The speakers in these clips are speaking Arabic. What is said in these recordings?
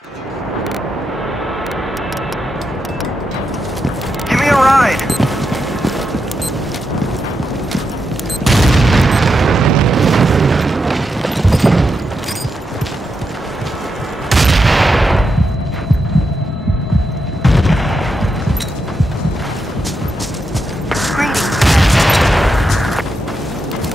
Give me a ride.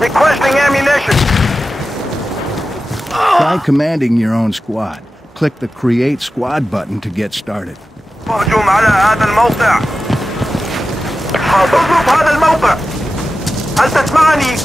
Requesting ammunition. Try commanding your own squad Click the Create Squad button to get started. هجوم على هذا الموقع حاضر اضرب هذا الموقع هل تسمعني؟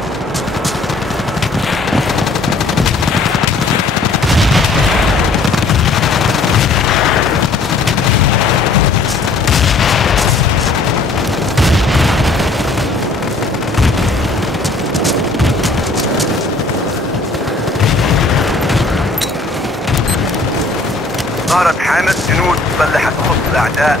صارت حامة جنود مسلحة تخص الأعداء.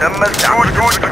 تم التعود جود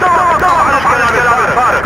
على الفارغ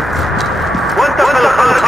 وانتقل خارج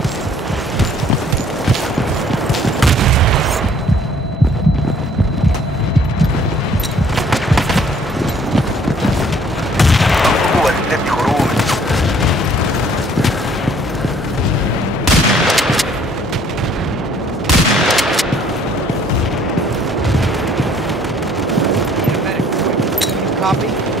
copy?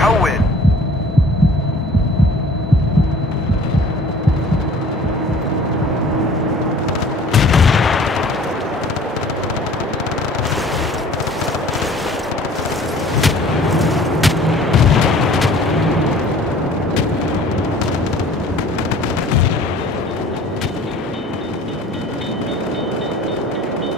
حول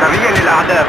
سريع للأعداء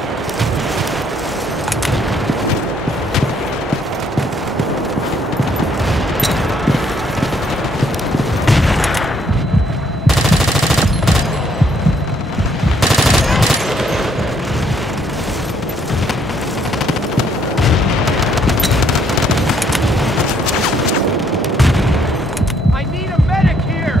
I need a medic here!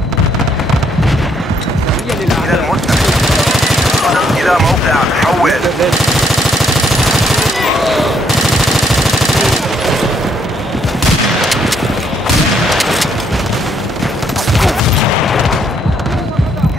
إلى المسعف انطلق إلى موقعك حول إلى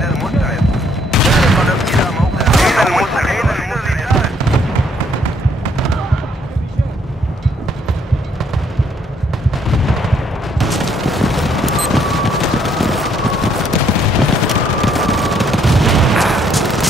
المسعف انطلق إلى موقعك إلى المسعف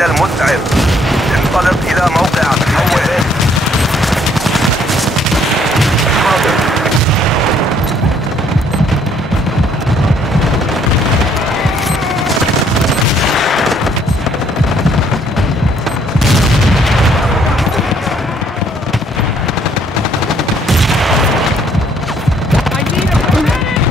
إلى المسعف انطلق إلى موقعك.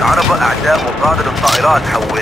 صارت عرب أعداء مصادر الطائرات حول.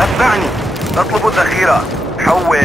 أتبعني. نطلب الذخيرة. حول.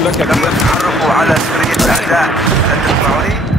لما تعرفوا على سرية الأعداء. هل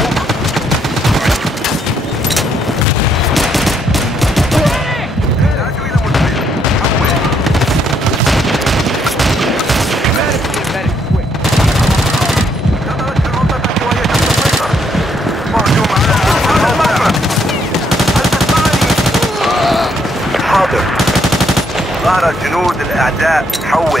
حول.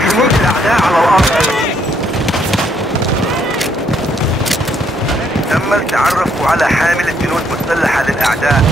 جنود الأعداء على الأرض. تم التعرف على حاملة جنود مسلحة للأعداء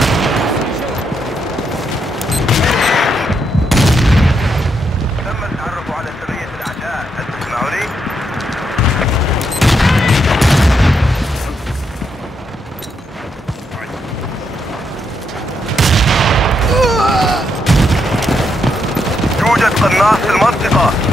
تم التعرف على سرية الأعداء هل تسمعوني؟ قناص في المنطقة.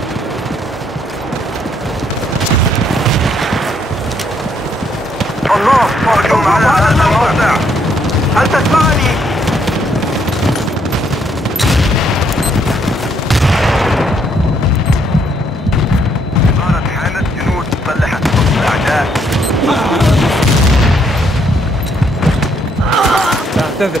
اعتذر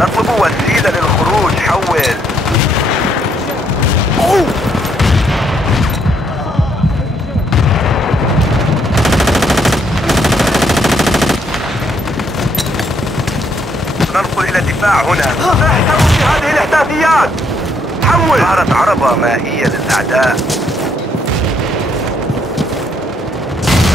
نطلب وسيلة للخروج حول. ننقل إلى الدفاع هنا. لا في بهذه الاحداثيات. حول. ظهرت عربة مائية للأعداء.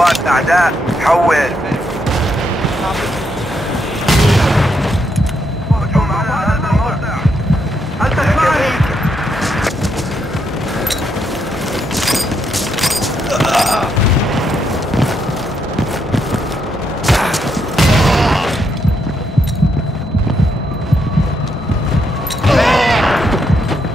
قوات أعداء حول.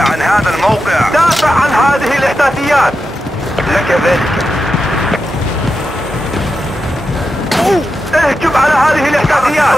دافع عن هذا الموقع. دافع عن هذه الإحداثيات. لك ذلك. اهجم على هذه الإحداثيات.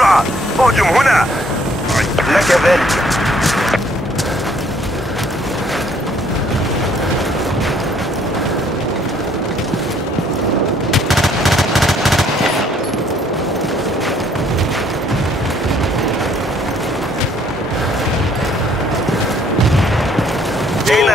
أهجم هنا. لك ذلك.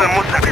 ему так